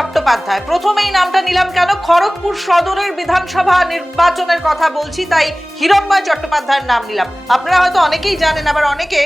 চট্টোপাধ্যায়। প্রথমেই নামটা নিলাম কেন? খড়গপুর সদরের বিধানসভা নির্বাচনের কথা বলছি, তাই হিরণময় চট্টোপাধ্যায়ের নাম নিলাম। আপনারা হয়তো অনেকেই জানেন, আবার অনেকে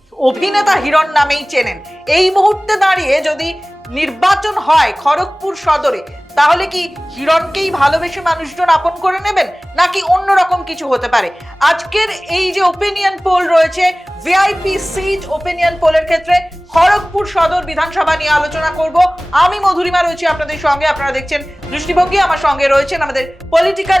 অভিনেতা হিরণ নামেই চেনেন। এই মুহূর্তে দাঁড়িয়ে যদি নির্বাচন হয় খড়গপুর সদরে, তাহলে কি হিরণকেই ভালোবেসে মানুষজন আপন করে নেবেন? নাকি অন্যরকম কিছু হতে পারে? আজকের এই যে ওপিনিয়ন পোল রয়েছে ভিআইপি সিট ওপিনিয়ন পোলের ক্ষেত্রে খড়গপুর সদর বিধানসভা নিয়ে আলোচনা করব। আমি মধুরিমা রয়েছি আপনাদের সঙ্গে, আপনারা দেখছেন দৃষ্টিভঙ্গি, আমার সঙ্গে রয়েছেন আমাদের পলিটিক্যাল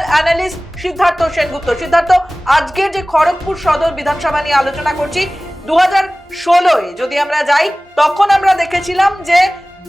অ্যানালিস্ট সিদ্ধার্থ সেনগুপ্ত। সিদ্ধার্থ, আজকের যে খড়গপুর সদর বিধানসভা নিয়ে আলোচনা করছি দু হাজার ষোলোয় যদি আমরা যাই, তখন আমরা দেখেছিলাম যে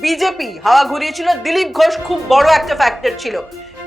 বিজেপি হাওয়া ঘুরিয়েছিল। দিলীপ ঘোষ খুব বড় একটা ফ্যাক্টর ছিল।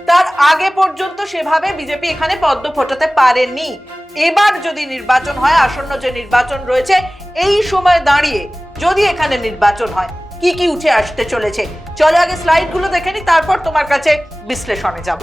তার আগে পর্যন্ত সেভাবে বিজেপি এখানে পদ্ম ফোটাতে পারেনি। এবার যদি নির্বাচন হয়, আসন্ন যে নির্বাচন রয়েছে, এই সময় দাঁড়িয়ে যদি এখানে নির্বাচন হয়, কি কি উঠে আসতে চলেছে? চলে আগে স্লাইডগুলো দেখে নি, তারপর তোমার কাছে বিশ্লেষণে যাব।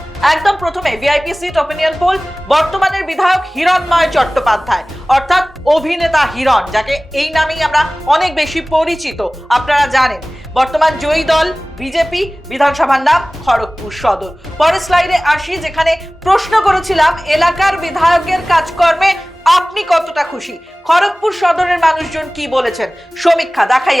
একদম প্রথমে ভিআইপি সিট ওপিনিয়ন পোল বর্তমানের বিধায়ক হিরণময় চট্টোপাধ্যায়, অর্থাৎ অভিনেতা হিরণ, যাকে এই নামেই আমরা অনেক বেশি পরিচিত, আপনারা জানেন। বর্তমান জয়ী দল বিজেপি বিধানসভার নাম খড়গপুর সদর। পরের স্লাইডে আসি, যেখানে প্রশ্ন করেছিলাম, এলাকার বিধায়কের কাজকর্মে আপনি কতটা খুশি? খড়গপুর সদরের মানুষজন কি বলেছেন? সমীক্ষা দেখাই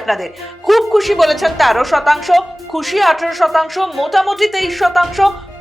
আপনাদের। খুব খুশি বলেছেন তেরো শতাংশ, খুশি আঠেরো শতাংশ, মোটামুটি তেইশ শতাংশ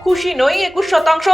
খুশি নই একুশ শতাংশ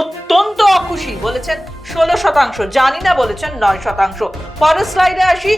অত্যন্ত অখুশি বলেছেন ষোলো শতাংশ, জানি না বলেছেন নয় শতাংশ। পরের স্লাইডে আসি,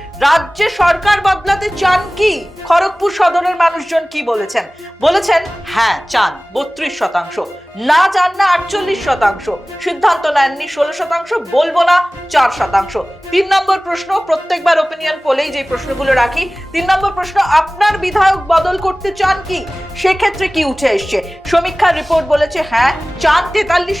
রাজ্যে সরকার বদলাতে চান কি? খড়গপুর সদরের মানুষজন কি বলেছেন? বলেছেন হ্যাঁ চান, বত্রিশ শতাংশ। না চান না আটচল্লিশ শতাংশ। সিদ্ধান্ত নেননি ষোলো শতাংশ, বলব না চার শতাংশ। তিন নম্বর প্রশ্ন, প্রত্যেকবার ওপিনিয়ন পোলেই যে প্রশ্নগুলো রাখি, তিন নম্বর প্রশ্ন, আপনার বিধায়ক বদল করতে চান কি? সেক্ষেত্রে কি উঠে এসছে? সমীক্ষার রিপোর্ট বলেছে হ্যাঁ চান তেতাল্লিশ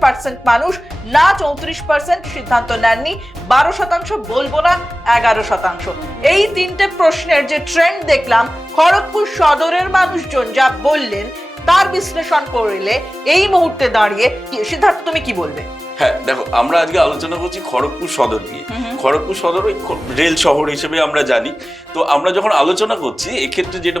পার্সেন্ট মানুষ, না চৌত্রিশ পার্সেন্ট সিদ্ধান্ত নেননি, বারো শতাংশ, বলব না এগারো শতাংশ। এই তিনটে প্রশ্নের যে ট্রেন্ড দেখলাম, খড়গপুর সদরের মানুষজন যা বললেন তার বিশ্লেষণ করলে এই মুহূর্তে দাঁড়িয়ে সিদ্ধার্থ তুমি কি বলবে? হ্যাঁ দেখো আমরা আজকে আলোচনা করছি খড়গপুর সদর নিয়ে। খড়গপুর সদর ওই রেল শহর হিসেবে আমরা জানি। তো আমরা যখন আলোচনা করছি এক্ষেত্রে যেটা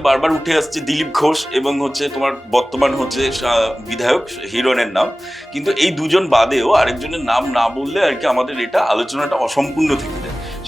বারবার উঠে আসছে দিলীপ ঘোষ এবং হচ্ছে তোমার বর্তমান হচ্ছে বিধায়ক হিরণের নাম। কিন্তু এই দুজন বাদেও আরেকজনের নাম না বললে আর কি আমাদের এটা আলোচনাটা অসম্পূর্ণ থেকে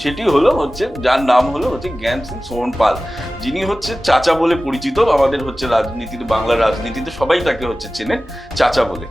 সেটি হলো হচ্ছে, যার নাম হলো হচ্ছে জ্ঞান সিং সোহন পাল। যিনি হচ্ছে চাচা বলে পরিচিত, আমাদের হচ্ছে রাজনীতিতে, বাংলার রাজনীতিতে সবাই তাকে হচ্ছে চেনে চাচা বলে।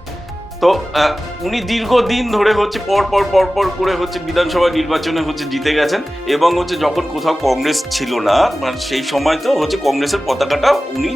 তো উনি দীর্ঘদিন ধরে হচ্ছে পর পর পর পর করে হচ্ছে বিধানসভা নির্বাচনে হচ্ছে জিতে গেছেন এবং হচ্ছে যখন কোথাও কংগ্রেস ছিল না মানে সেই সময় তো হচ্ছে কংগ্রেসের পতাকাটা উনি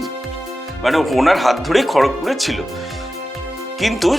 মানে ওনার হাত ধরেই খড়গপুরে ছিল। কিন্তু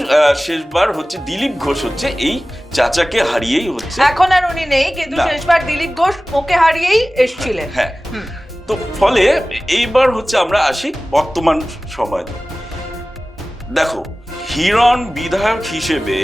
শেষবার হচ্ছে দিলীপ ঘোষ হচ্ছে এই চাচাকে হারিয়েই হচ্ছে। এখন আর উনি নেই কিন্তু শেষবার দিলীপ ঘোষ ওকে হারিয়েই এসছিলেন। হ্যাঁ। তো ফলে এইবার হচ্ছে আমরা আসি বর্তমান সময়। দেখো হিরণ বিধায়ক হিসেবে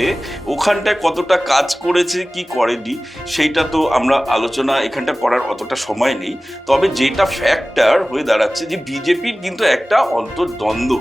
ওখানটায় কতটা কাজ করেছে কি করেনি সেইটা তো আমরা আলোচনা এখানটা করার অতটা সময় নেই। তবে যেটা ফ্যাক্টর হয়ে দাঁড়াচ্ছে যে বিজেপির কিন্তু একটা অন্তর্দ্বন্দ্ব।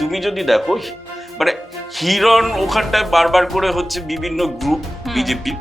তুমি যদি দেখো মানে হিরণ ওখানটায় বারবার করে হচ্ছে বিভিন্ন গ্রুপ বিজেপি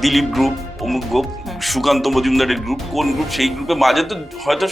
দিলীপ গ্রুপ অমুক গ্রুপ সুকান্ত মজুমদারের গ্রুপ কোন গ্রুপ সেই গ্রুপে মাঝে তো হয়তো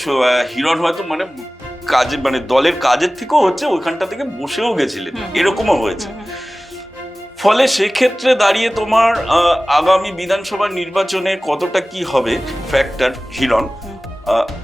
হিরণ হয়তো মানে কাজে মানে দলের কাজের থেকেও হচ্ছে ওইখানটা থেকে বসেও গেছিলেন। এরকমও হয়েছে। ফলে সেক্ষেত্রে দাঁড়িয়ে তোমার আহ, আগামী বিধানসভা নির্বাচনে কতটা কি হবে ফ্যাক্টর হিরণ?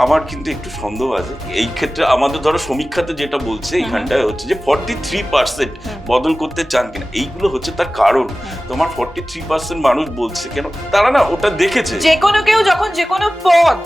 আমার কিন্তু একটু সন্দেহ আছে এই ক্ষেত্রে আমাদের ধরো সমীক্ষাতে যেটা বলছে এইখানটায় হচ্ছে যে ফর্টি থ্রি পার্সেন্ট বদল করতে চান কিনা এইগুলো হচ্ছে তার কারণ। তোমার ফর্টি থ্রি পার্সেন্ট মানুষ বলছে কেন তারা না ওটা দেখেছে। যে কোনো কেউ যখন যে কোনো পদ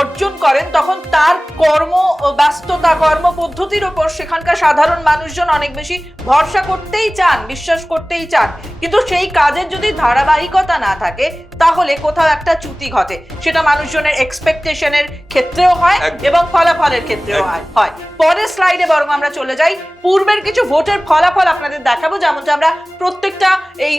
অর্জন করেন তখন তার কর্ম ব্যস্ততা কর্ম পদ্ধতির ওপর সেখানকার সাধারণ মানুষজন অনেক বেশি ভরসা করতেই চান বিশ্বাস করতেই চান। কিন্তু সেই কাজের যদি ধারাবাহিকতা না থাকে তাহলে কোথাও একটা চ্যুতি ঘটে। সেটা মানুষজনের এক্সপেকটেশনের ক্ষেত্রেও হয় এবং ফলাফলের ক্ষেত্রেও হয়। হয়। পরের স্লাইডে বরং আমরা চলে যাই। পূর্বের কিছু ভোটের ফলাফল আপনাদের দেখাবো যেমনটা আমরা প্রত্যেকটা এই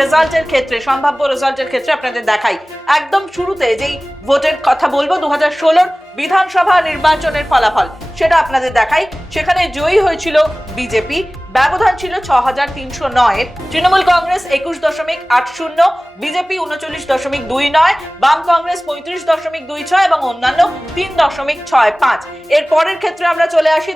রেজাল্টের ক্ষেত্রে সম্ভাব্য রেজাল্টের ক্ষেত্রে আপনাদের দেখাই। একদম শুরুতে যেই ভোটের কথা বলব দু হাজার ষোলোর বিধানসভা নির্বাচনের ফলাফল সেটা আপনাদের দেখাই। সেখানে জয়ী হয়েছিল বিজেপি। ব্যবধান ছিল ছ হাজার তিনশো নয়। তৃণমূল কংগ্রেস একুশ দশমিক আট শূন্য, বিজেপি উনচল্লিশ দশমিক দুই নয়, বাম কংগ্রেস পঁয়ত্রিশ দশমিক দুই ছয় এবং অন্যান্য তিন দশমিক ছয় পাঁচ। এর পরের ক্ষেত্রে আমরা চলে আসি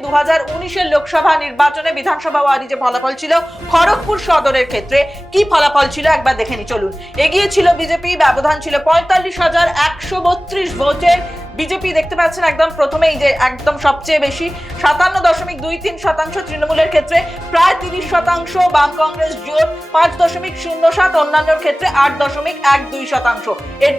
দু হাজার উনিশের লোকসভা নির্বাচনে বিধানসভা ওয়ারি যে ফলাফল ছিল খড়গপুর সদরের ক্ষেত্রে। কি ফলাফল ছিল? একবার দেখে নি চলুন। এগিয়ে ছিল বিজেপি, ব্যবধান ছিল পঁয়তাল্লিশ হাজার একশো বত্রিশ ভোটের বিজেপি দেখতে পাচ্ছেন একদম প্রথমেই যে একদম সবচেয়ে বেশি, সাতান্ন দশমিক দুই তিন শতাংশ তৃণমূলের ক্ষেত্রে, প্রায় তিরিশ শতাংশ, বাম কংগ্রেস জোট পাঁচ দশমিক শূন্য সাত, অন্যান্যর ক্ষেত্রে আট দশমিক এক দুই শতাংশ। এর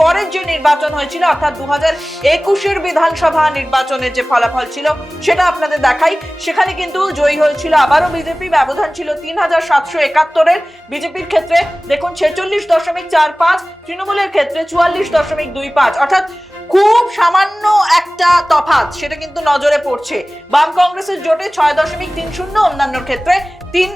পরের যে নির্বাচন হয়েছিল, অর্থাৎ দু হাজার একুশের বিধানসভা নির্বাচনের যে ফলাফল ছিল, সেটা আপনাদের দেখাই। সেখানে কিন্তু জয়ী হয়েছিল আবারও বিজেপি, ব্যবধান ছিল তিন হাজার সাতশো একাত্তরের। বিজেপির ক্ষেত্রে দেখুন ছেচল্লিশ দশমিক চার পাঁচ, তৃণমূলের ক্ষেত্রে চুয়াল্লিশ দশমিক দুই পাঁচ। অর্থাৎ খুব সামান্য একটা তফাৎ, সেটা কিন্তু নজরে পড়ছে। বাম কংগ্রেসের জোটে ছয় দশমিক তিন শূন্য, অন্যান্যর ক্ষেত্রে তিন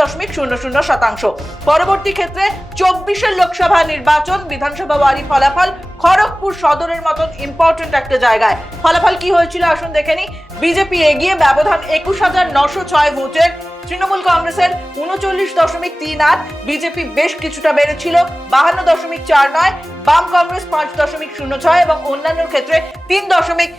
দশমিক শূন্য শূন্য শতাংশ। পরবর্তী ক্ষেত্রে চব্বিশের লোকসভা নির্বাচন, বিধানসভা ওয়ারি ফলাফল খড়গপুর সদরের মতন ইম্পর্টেন্ট একটা জায়গায়। ফলাফল কি হয়েছিল? আসুন দেখে নি বিজেপি এগিয়ে ব্যবধান একুশ হাজার নশো ছয় ভোটের তৃণমূল কংগ্রেসের উনচল্লিশ দশমিক তিন আট, বিজেপি বেশ কিছুটা বেড়েছিল, বাহান্ন দশমিক চার নয়, বাম কংগ্রেস পাঁচ দশমিক শূন্য ছয় এবং অন্যান্যর ক্ষেত্রে তিন দশমিক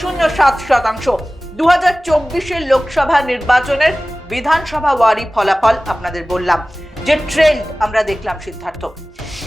শূন্য সাত শতাংশ। দু হাজার চব্বিশের লোকসভা নির্বাচনের বিধানসভা ওয়ারি ফলাফল আপনাদের বললাম। যে ট্রেন্ড আমরা দেখলাম সিদ্ধার্থ।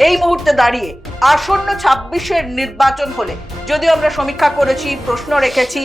এই মুহূর্তে দাঁড়িয়ে আসন্ন ছাব্বিশের নির্বাচন হলে, যদিও আমরা সমীক্ষা করেছি, প্রশ্ন রেখেছি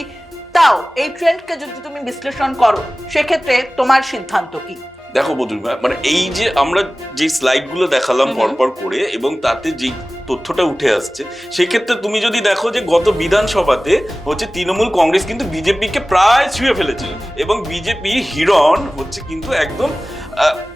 তাও এই ট্রেন্ডকে যদি তুমি বিশ্লেষণ করো সেক্ষেত্রে তোমার সিদ্ধান্ত কি দেখো বদরুমা মানে এই যে আমরা যে স্লাইডগুলো দেখালাম। পরপর করে এবং তাতে যে তথ্যটা উঠে আসছে সেক্ষেত্রে তুমি যদি দেখো যে গত বিধানসভাতে হচ্ছে তৃণমূল কংগ্রেস কিন্তু বিজেপিকে প্রায় ছুঁয়ে ফেলেছিল এবং বিজেপি হিরণ হচ্ছে কিন্তু একদম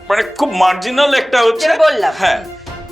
মানে খুব মার্জিনাল একটা হচ্ছে হ্যাঁ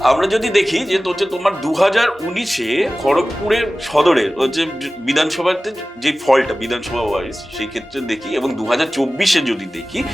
আমরা যদি দেখি যে হচ্ছে তোমার দু হাজার উনিশে খড়গপুরের সদরের হচ্ছে বিধানসভাতে যে ফলটা বিধানসভা ওয়াইজ সেই ক্ষেত্রে দেখি এবং দু হাজার চব্বিশে যদি দেখি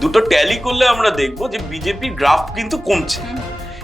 দুটো ট্যালি করলে আমরা দেখব যে বিজেপির গ্রাফ কিন্তু কমছে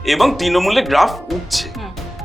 এবং তৃণমূলের গ্রাফ উঠছে।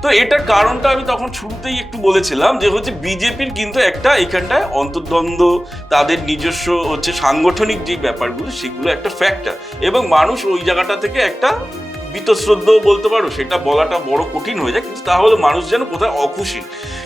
তো এটার কারণটা আমি তখন শুরুতেই একটু বলেছিলাম যে হচ্ছে বিজেপির কিন্তু একটা এখানটায় অন্তর্দ্বন্দ্ব তাদের নিজস্ব হচ্ছে সাংগঠনিক যে ব্যাপারগুলো সেগুলো একটা ফ্যাক্টর এবং মানুষ ওই জায়গাটা থেকে একটা বীতশ্রদ্ধ বলতে পারো সেটা বলাটা বড় কঠিন হয়ে যায় কিন্তু তাহলে মানুষ যেন কোথায় অখুশি।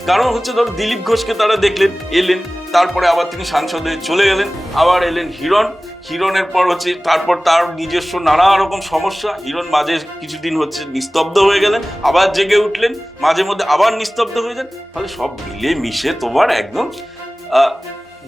কারণ হচ্ছে ধরো দিলীপ ঘোষকে তারা দেখলেন এলেন তারপরে আবার তিনি সাংসদে চলে গেলেন আবার এলেন হিরণ। হিরণের পর হচ্ছে তারপর তার নিজস্ব নানা রকম সমস্যা হিরণ মাঝে কিছুদিন হচ্ছে নিস্তব্ধ হয়ে গেলেন আবার জেগে উঠলেন মাঝে মধ্যে আবার নিস্তব্ধ হয়ে যান। তাহলে সব মিলে মিশে তোমার একদম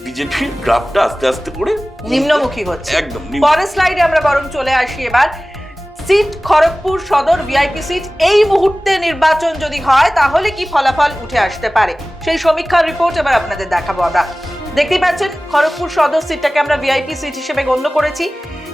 বিজেপির গ্রাফটা আস্তে আস্তে করে নিম্নমুখী হচ্ছে। একদম পরের স্লাইডে আমরা বরং চলে আসি এবার। সিট খড়গপুর সদর ভিআইপি সিট এই মুহূর্তে নির্বাচন যদি হয়, তাহলে কি ফলাফল উঠে আসতে পারে? সেই সমীক্ষার রিপোর্ট এবার আপনাদের দেখাবো আমরা। দেখতেই পাচ্ছেন, খড়গপুর সদর সিটটাকে আমরা ভিআইপি সিট হিসেবে গণ্য করেছি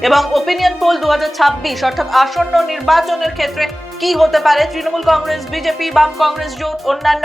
এবং ওপিনিয়ন পোল দু হাজার ছাব্বিশ, অর্থাৎ আসন্ন নির্বাচনের ক্ষেত্রে কি হতে পারে? তৃণমূল কংগ্রেস, বিজেপি, বাম কংগ্রেস জোট, অন্যান্য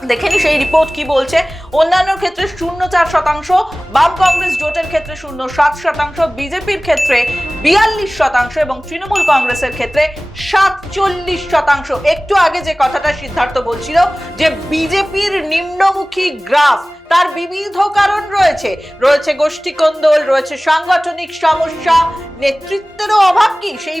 দেখেনি, সেই রিপোর্ট কি বলছে? অন্যান্য ক্ষেত্রে শূন্য চার শতাংশ, বাম কংগ্রেস জোটের ক্ষেত্রে শূন্য সাত শতাংশ, বিজেপির ক্ষেত্রে বিয়াল্লিশ শতাংশ এবং তৃণমূল কংগ্রেসের ক্ষেত্রে সাতচল্লিশ শতাংশ। একটু আগে যে কথাটা সিদ্ধার্থ বলছিল যে বিজেপির নিম্নমুখী গ্রাফ তার বিবিধ কারণ রয়েছে। রয়েছে গোষ্ঠীকন্দল, রয়েছে সাংগঠনিক সমস্যা। নেতৃত্বেরও অভাব কি? সেই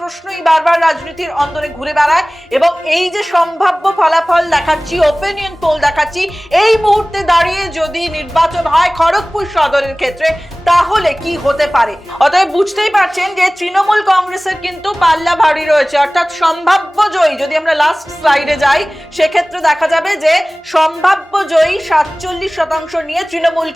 প্রশ্নই বারবার রাজনীতির অন্দরে ঘুরে বেড়ায়। এবং এই যে সম্ভাব্য ফলাফল দেখাচ্ছি ওপিনিয়ন পোল দেখাচ্ছি, এই মুহূর্তে দাঁড়িয়ে যদি নির্বাচন হয় খড়গপুর সদরের ক্ষেত্রে তাহলে কি হতে পারে? অতএব বুঝতেই পারছেন যে তৃণমূল কংগ্রেসের কিন্তু পাল্লা ভারী রয়েছে। অর্থাৎ সম্ভাব্য জয়ী, যদি আমরা লাস্ট স্লাইডে যাই, সেক্ষেত্রে দেখা যাবে যে সম্ভাব্য জয়ী সাতচল্লিশ শতাংশ নিয়ে তৃণমূল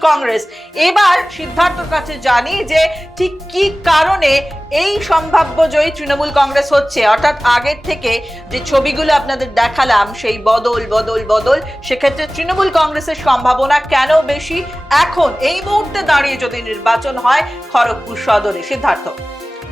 কংগ্রেস। এবার সিদ্ধার্থর কাছে জানি যে ঠিক কি কারণে এই সম্ভাব্য জয়ী তৃণমূল কংগ্রেস হচ্ছে। অর্থাৎ আগের থেকে যে ছবিগুলো আপনাদের দেখালাম, সেই বদল বদল বদল, সেক্ষেত্রে তৃণমূল কংগ্রেসের সম্ভাবনা কেন বেশি? এখন, এই মুহূর্তে দাঁড়িয়ে যদি নির্বাচন হয় খড়গপুর সদরে সিদ্ধার্থ।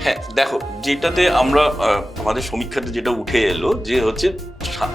হ্যাঁ দেখো যেটাতে আমরা আমাদের সমীক্ষাতে যেটা উঠে এলো যে হচ্ছে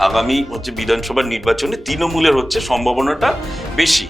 আগামী হচ্ছে বিধানসভা নির্বাচনে তৃণমূলের হচ্ছে সম্ভাবনাটা বেশি।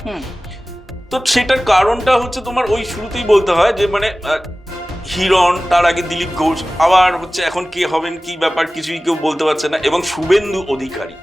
তো সেটার কারণটা হচ্ছে তোমার ওই শুরুতেই বলতে হয় যে মানে হিরণ তার আগে দিলীপ ঘোষ আবার হচ্ছে এখন কে হবেন কি ব্যাপার কিছুই কেউ বলতে পারছে না এবং শুভেন্দু অধিকারী।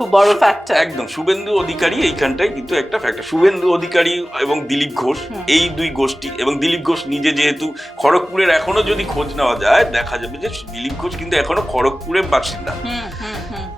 খুব বড় ফ্যাক্টর একদম শুভেন্দু অধিকারী এইখানটায় কিন্তু একটা ফ্যাক্টর শুভেন্দু অধিকারী এবং দিলীপ ঘোষ এই দুই গোষ্ঠী এবং দিলীপ ঘোষ নিজে যেহেতু খড়গপুরের এখনও যদি খোঁজ নেওয়া যায় দেখা যাবে যে দিলীপ ঘোষ কিন্তু এখনও খড়গপুরের বাসিন্দা।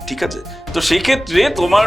ঠিক আছে? তো সেই ক্ষেত্রে তোমার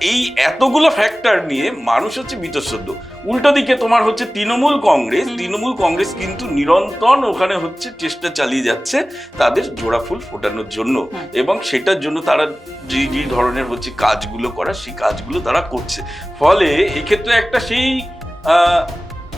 এই এতগুলো ফ্যাক্টর নিয়ে মানুষ হচ্ছে বিতঃসদ্য উল্টো দিকে তোমার হচ্ছে তৃণমূল কংগ্রেস তৃণমূল কংগ্রেস কিন্তু নিরন্তর ওখানে হচ্ছে চেষ্টা চালিয়ে যাচ্ছে তাদের জোড়া ফুল ফোটানোর জন্য। এবং সেটার জন্য তারা যে যে ধরনের হচ্ছে কাজগুলো করা সেই কাজগুলো তারা করছে। ফলে এক্ষেত্রে একটা সেই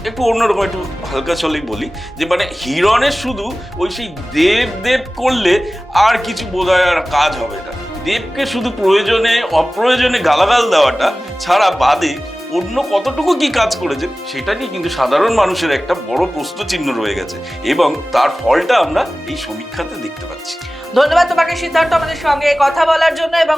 একটু অন্যরকম একটু হালকা চলেই বলি যে মানে হিরণের শুধু ওই সেই দেব দেব করলে আর কিছু বোধ আর কাজ হবে না। দেবকে শুধু প্রয়োজনে অপ্রয়োজনে গালাগাল দেওয়াটা ছাড়া বাদে অন্য কতটুকু কি কাজ করেছে, সেটা নিয়ে কিন্তু সাধারণ মানুষের একটা বড় প্রশ্ন চিহ্ন রয়ে গেছে। এবং তার ফলটা আমরা এই সমীক্ষাতে দেখতে পাচ্ছি। ধন্যবাদ তোমাকে সিদ্ধার্থ আমাদের সঙ্গে কথা বলার জন্য এবং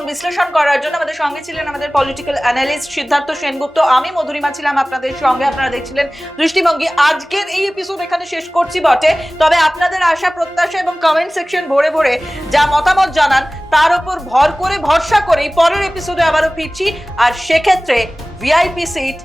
বিশ্লেষণ করার জন্য। আমাদের সঙ্গে ছিলেন আমাদের পলিটিক্যাল অ্যানালিস্ট সিদ্ধার্থ সেনগুপ্ত। আমি মধুরিমা ছিলাম আপনাদের সঙ্গে। আপনারা দেখছিলেন দৃষ্টিভঙ্গি। আজকের এই এপিসোড এখানে শেষ করছি বটে। তবে আপনাদের আশা, প্রত্যাশা এবং কমেন্ট সেকশন ভরে ভরে যা মতামত জানান, তার উপর ভর করে, ভরসা করে পরের এপিসোডে আবারও ফিরছি। আর সেক্ষেত্রে ভিআইপি সিট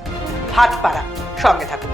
ভাটপাড়া সঙ্গে থাকুন।